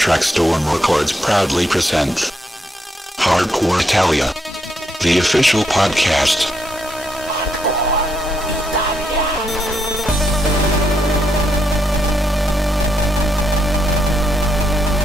Traxtorm Records proudly presents Hardcore Italia, the official podcast.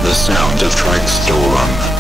The sound of Traxtorm.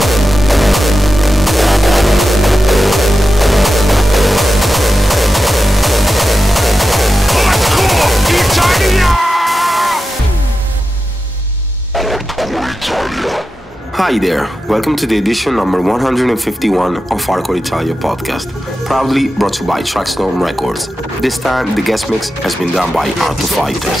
Hi there, welcome to the edition number 151 of Hardcore Italia podcast, proudly brought to you by Traxtorm Records. This time, the guest mix has been done by Art of Fighters.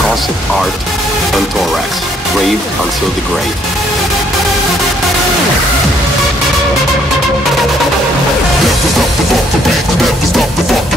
Concept art and thorax, grave until the grave.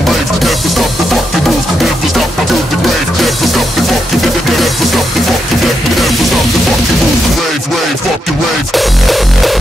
Rave, rave, fucking rave. Rave,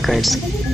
Records.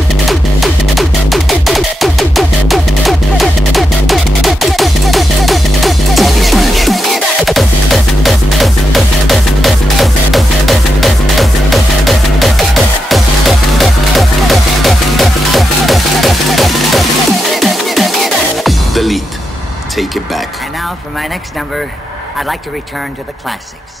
return to the classics.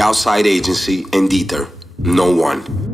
the outside agency, and Dither. No one.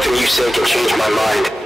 nothing you say can change my mind.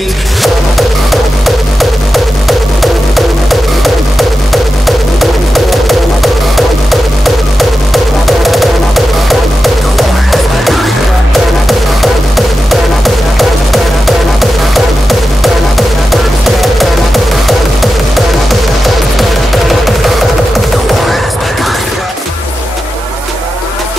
dreams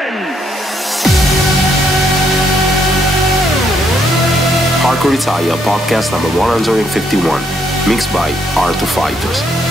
gentlemen, Hardcore Italia podcast number 151. Mixed by Art of Fighters.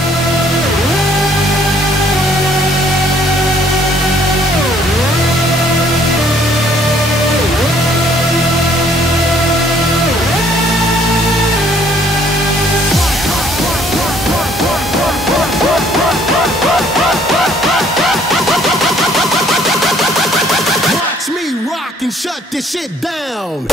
This shit down.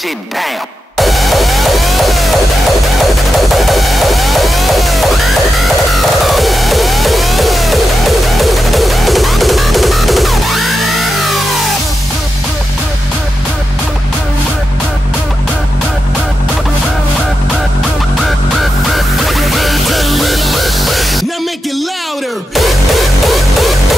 shit down.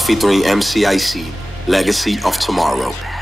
Featuring MCIC, Legacy of Tomorrow.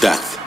Death.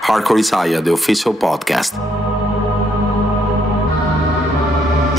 Hardcore Italia, the official podcast.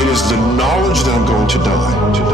It is the knowledge that I'm going to die.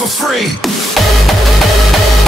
for free.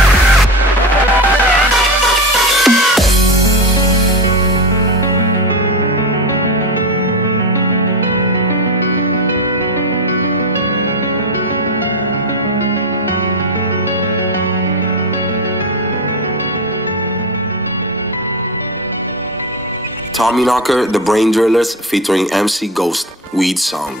Tommyknocker, The Braindrillerz featuring MC Ghost, Weed Song.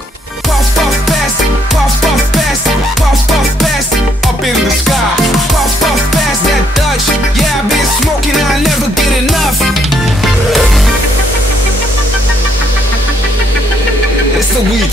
It's the weed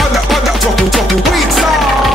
other, other weed song.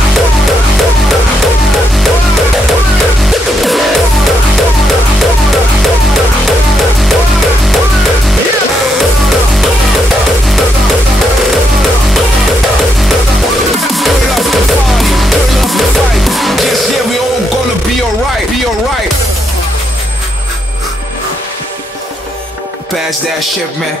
that shit, man.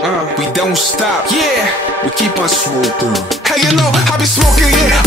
Uh, we don't stop, yeah. We keep on swooping. Hey, you know, I be smoking it.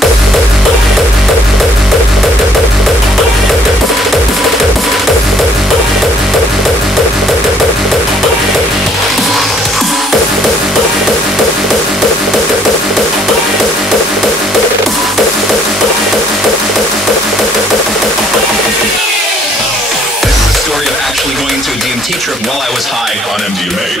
was high on MDMA.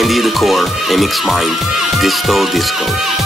Andy the Core, MX Mind, Disto Disco.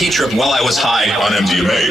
teacher while I was high on MDMA.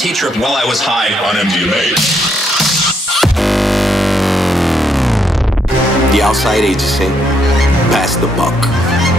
DMT trip while I was high on MDMA. The outside agency passed the buck.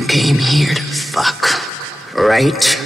You came here to fuck, right?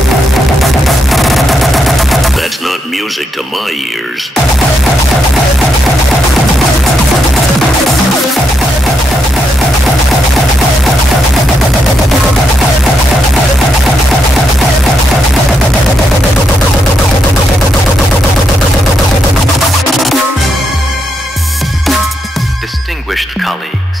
Colleagues,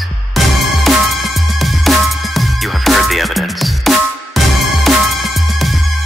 you have heard the evidence.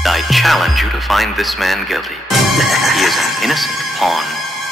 I challenge you to find this man guilty. He is an innocent pawn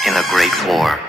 in a great war.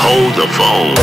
Hold the phone.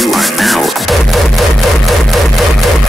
You are now.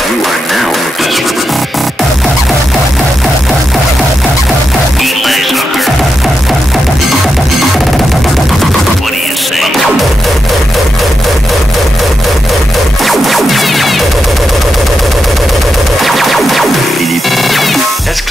You are now. You say? That's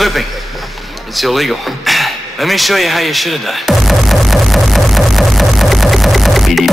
clipping. It's illegal. Let me show you how you should have done. Wilma's.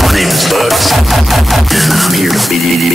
My name is Bugs, and I'm here to Just